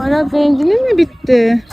Hala benzinin mi bitti?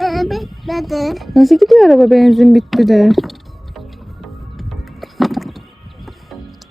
Ee, bitmedi. Nasıl gidiyor araba benzin bitti de?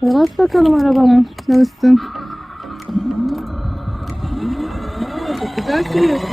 Bas bakalım arabana. Çalışsın. Çok güzel sürüyorsun.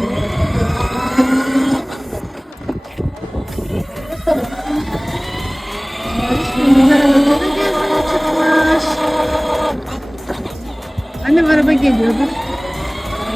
Annem araba geliyor. Dur. Bu tarafa mı dönecek, dönmeyecek.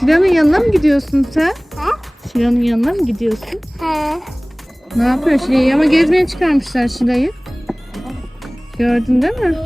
Şilan'ın yanına mı gidiyorsun sen? Ha? Şilan'ın yanına mı gidiyorsun? He. Ne yapıyor Şila'yı? Ama gezmeye çıkarmışlar Şila'yı. Gördün değil mi?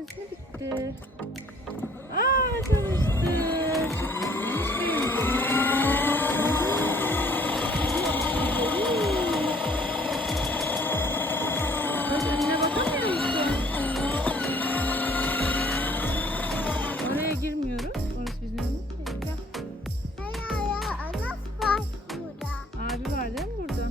yüzde bitti.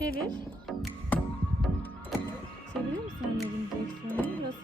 Çevir. Çevirir misin anneciğim direksiyonunu? Burası.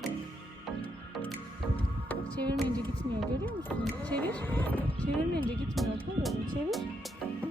Bak çevirmeyince gitmiyor. Görüyor musun? Çevir. Çevirmeyince gitmiyor. Koy oğlum çevir.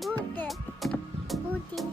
Burada. Burada.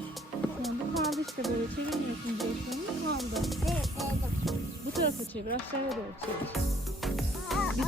Yani bu kaldı işte böyle. Çevirmiyorsun direksiyonunu kaldı. Evet, evet. Bu tarafa çevir. Aşağıya doğru çevir.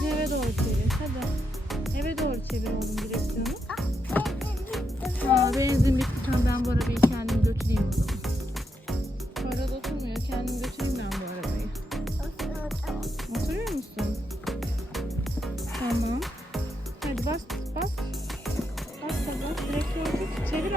De eve doğru çevir. Hadi. Eve doğru çevir oğlum direksiyonu. ah. Aa, benzin bitti. Tamam ben bu arabayı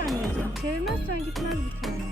anneciğim. Çevirmezsen gitmez bir tane.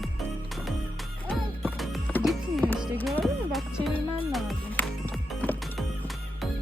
Gitmiyor işte. Gördün mü? Bak çevirmen lazım.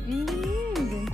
İndin niye indin?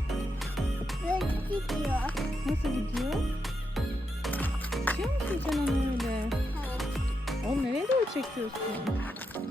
Böyle gidiyor. Nasıl gidiyor? Çekiyor musun sen onu öyle? Oğlum nereye doğru çekiyorsun?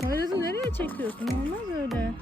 Poyraz'ı nereye çekiyorsun? Olmaz öyle.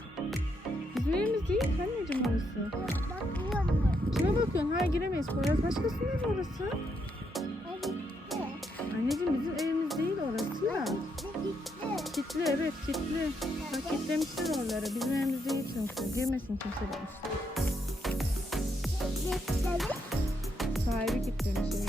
Bizim evimiz değil anneciğim orası. Bakıyor mu? Kime bakıyorsun? Hayır giremeyiz. Poyraz başkasının evi orası. Anneciğim bizim evimiz değil orası gitti. Kitli evet kitli. Bak kitlemişler oraları. Bizim evimiz değil çünkü. Girmesin kimse. Gitti. Sahibi kitlemiş evi.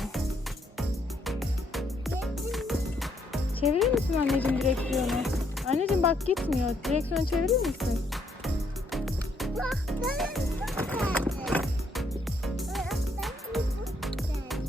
Çevirir misin anneciğim direksiyonu? Anneciğim bak gitmiyor. Direksiyonu çevirir misin?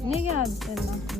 Ne geldi senin aklına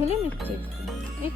Böyle mi gideceksin? İt.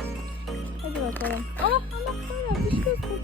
Hadi bakalım. Allah Allah böyle düşüyorsun.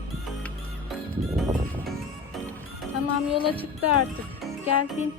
Tamam yola çıktı artık. Gel bin.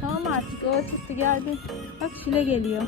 Tamam artık yola çıktı gel bin. Bak Şile geliyor.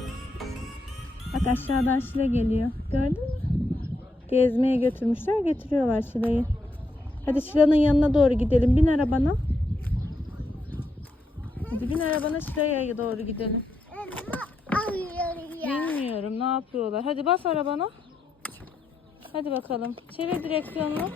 Bak aşağıdan Şile geliyor. Gördün mü? Gezmeye götürmüşler getiriyorlar Şile'yi. Hadi Şila'nın yanına doğru gidelim. Bin arabana. Hadi bin arabana Şile'ye doğru gidelim. Elma ne yapıyorlar. Hadi bas arabana. Hadi bakalım. Çevir direksiyonunu.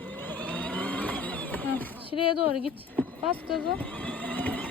Heh, şuraya doğru git. Bas gaza.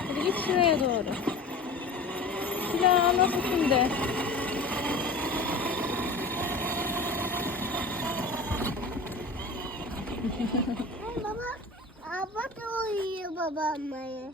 Hadi git şuraya doğru. Silah anlatın de. Baba, abla da uyuyor babamla.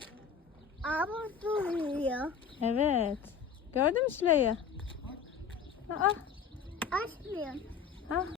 Abla da uyuyor. Evet. Gördün mü Şile'yi? Aa, Açmıyor. ha,